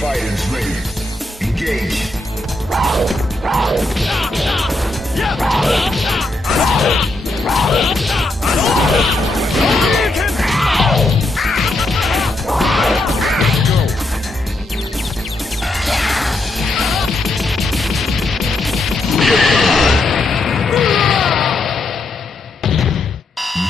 Fighters ready. Engage.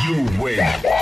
You win.